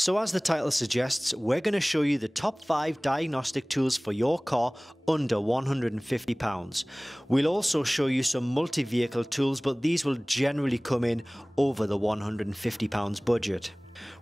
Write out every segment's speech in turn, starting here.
So as the title suggests, we're going to show you the top 5 diagnostic tools for your car under £150. We'll also show you some multi-vehicle tools but these will generally come in over the £150 budget.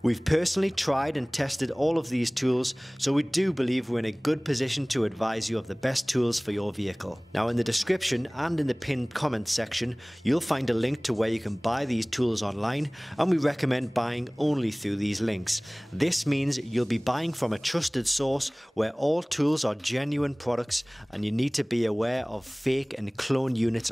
We've personally tried and tested all of these tools, so we do believe we're in a good position to advise you of the best tools for your vehicle. Now in the description and in the pinned comments section, you'll find a link to where you can buy these tools online and we recommend buying only through these links. This means you'll be buying from a trusted source where all tools are genuine products and you need to be aware of fake and clone units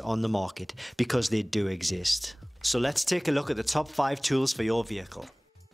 on the market because they do exist. So let's take a look at the top 5 tools for your vehicle.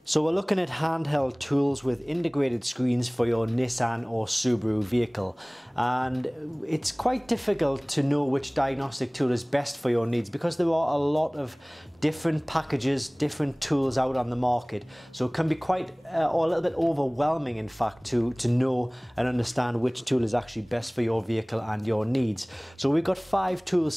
So we're looking at handheld tools with integrated screens for your Nissan or Subaru vehicle and it's quite difficult to know which diagnostic tool is best for your needs because there are a lot of different packages, different tools out on the market so it can be quite uh, or a little bit overwhelming in fact to, to know and understand which tool is actually best for your vehicle and your needs. So we've got five tools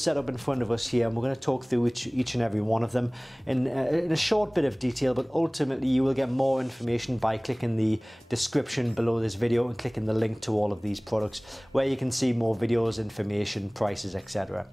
set up in front of us here and we're to talk through each, each and every one of them in, uh, in a short bit of detail but ultimately you will get more information by clicking the description below this video and clicking the link to all of these products where you can see more videos, information, prices, etc.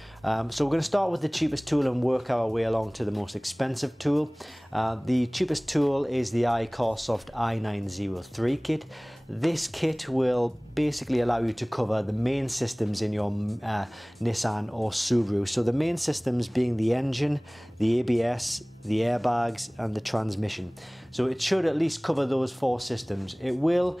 Um, so we're going to start with the cheapest tool and work our way along to the most expensive tool. Uh, the cheapest tool is the iCarSoft i903 kit. This kit will basically allow you to cover the main systems in your uh, Nissan or Subaru. So the main systems being the engine, the ABS, the airbags and the transmission. So it should at least cover those four systems. It will,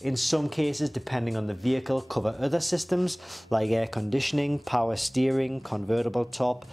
in some cases, depending on the vehicle, cover other systems like air conditioning, power steering, convertible top,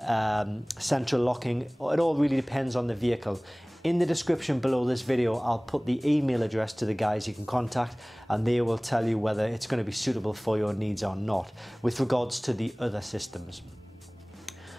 um, central locking. It all really depends on the vehicle. In the description below this video, I'll put the email address to the guys you can contact and they will tell you whether it's going to be suitable for your needs or not with regards to the other systems.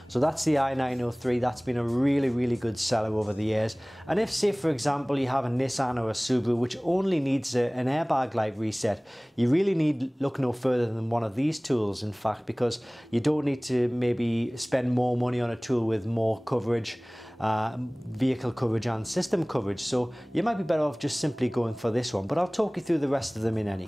So that's the i903, that's been a really, really good seller over the years. And if say for example you have a Nissan or a Subaru which only needs a, an airbag light reset, you really need look no further than one of these tools in fact because you don't need to maybe spend more money on a tool with more coverage uh, vehicle coverage and system coverage. So you might be better off just simply going for this one, but I'll talk you through the rest of them in any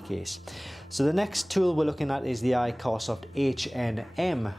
case. So the next tool we're looking at is the iCarSoft HNM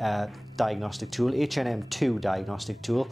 uh, diagnostic tool, HNM2 diagnostic tool.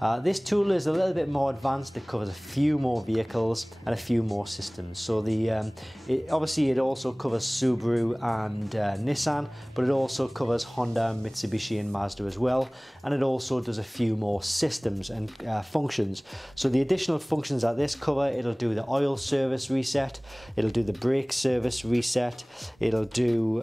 Uh, this tool is a little bit more advanced. It covers a few more vehicles and a few more systems. So the um, it, obviously it also covers Subaru and uh, Nissan, but it also covers Honda, Mitsubishi and Mazda as well. And it also does a few more systems and uh, functions. So the additional functions that this cover, it'll do the oil service reset, it'll do the brake service reset, it'll do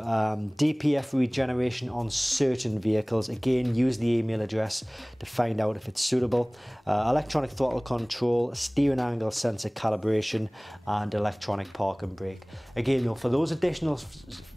um, DPF regeneration on certain vehicles. Again, use the email address to find out if it's suitable uh, electronic throttle control, steering angle sensor calibration, and electronic park and brake. Again, though, for those additional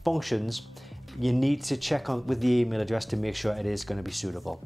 functions, you need to check on with the email address to make sure it is going to be suitable.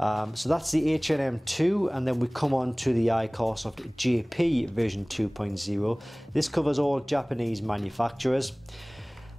Um, so that's the HNM2 and then we come on to the iCarSoft JP version 2.0. This covers all Japanese manufacturers.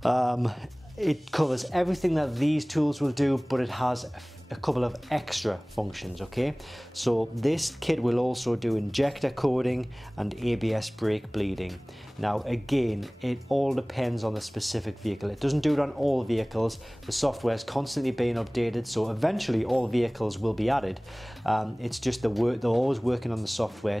Um, it covers everything that these tools will do but it has a couple of extra functions okay? So this kit will also do injector coding and ABS brake bleeding. Now again it all depends on the specific vehicle. It doesn't do it on all vehicles. The software is constantly being updated so eventually all vehicles will be added. Um, it's just the work they're always working on the software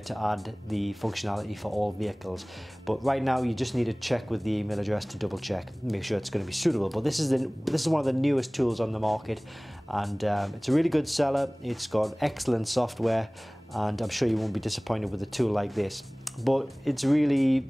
to add the functionality for all vehicles. But right now you just need to check with the email address to double check make sure it's going to be suitable. But this is the this is one of the newest tools on the market and um, it's a really good seller. It's got excellent software and I'm sure you won't be disappointed with a tool like this. But it's really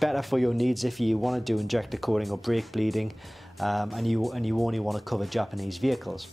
better for your needs if you want to do injector coding or brake bleeding um, and you and you only want to cover Japanese vehicles.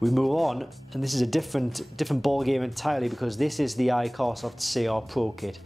We move on and this is a different different ball game entirely because this is the iCarSoft CR Pro kit.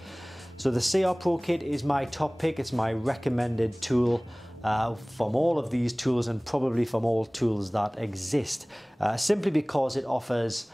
So the CR Pro kit is my top pick. It's my recommended tool uh, from all of these tools and probably from all tools that exist uh, simply because it offers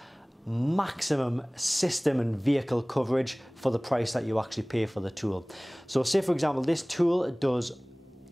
maximum system and vehicle coverage for the price that you actually pay for the tool. So say for example this tool does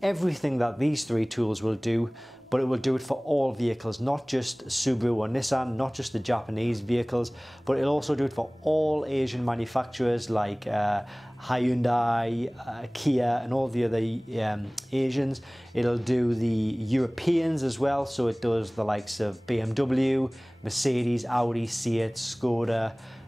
everything that these three tools will do but it will do it for all vehicles, not just Subaru or Nissan, not just the Japanese vehicles, but it'll also do it for all Asian manufacturers like uh, Hyundai, uh, Kia, and all the other um, Asians. It'll do the Europeans as well, so it does the likes of BMW, Mercedes, Audi, Seat, Skoda,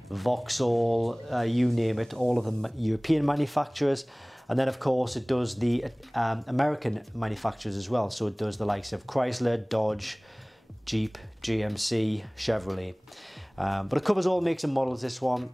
Vauxhall, uh, you name it, all of the European manufacturers. And then, of course, it does the um, American manufacturers as well. So it does the likes of Chrysler, Dodge, Jeep, GMC, Chevrolet. Um, but it covers all makes and models, this one.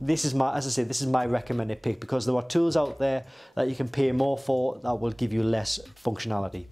This is my, as I say, this is my recommended pick because there are tools out there that you can pay more for that will give you less functionality.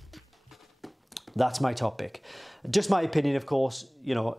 That's my topic. Just my opinion, of course, you know,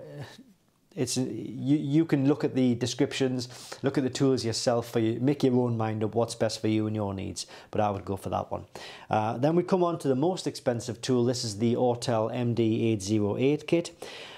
it's you, you can look at the descriptions look at the tools yourself for you make your own mind up what's best for you and your needs but i would go for that one. Uh, then we come on to the most expensive tool. This is the autel md808 kit.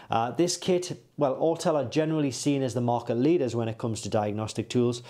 Uh, this kit well autel are generally seen as the market leaders when it comes to diagnostic tools.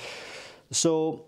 So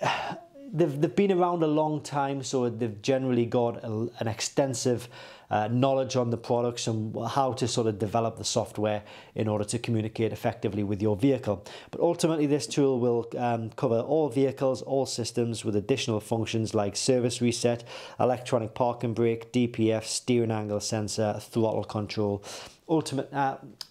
they've, they've been around a long time so they've generally got a, an extensive uh, knowledge on the products and how to sort of develop the software in order to communicate effectively with your vehicle. But ultimately this tool will um, cover all vehicles, all systems with additional functions like service reset, electronic parking brake, DPF, steering angle sensor, throttle control. Ultimate, uh,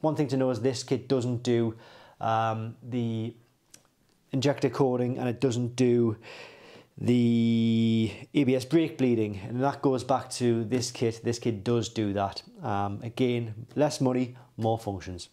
one thing to know is this kit doesn't do um, the injector coding and it doesn't do the ABS brake bleeding and that goes back to this kit. This kit does do that. Um, again less money more functions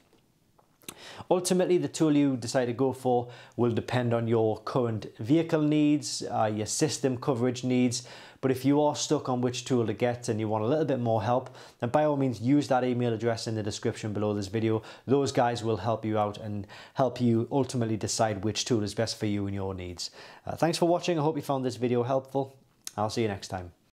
ultimately the tool you decide to go for will depend on your current vehicle needs uh, your system coverage needs but if you are stuck on which tool to get and you want a little bit more help, then by all means use that email address in the description below this video. Those guys will help you out and help you ultimately decide which tool is best for you and your needs. Uh, thanks for watching. I hope you found this video helpful. I'll see you next time.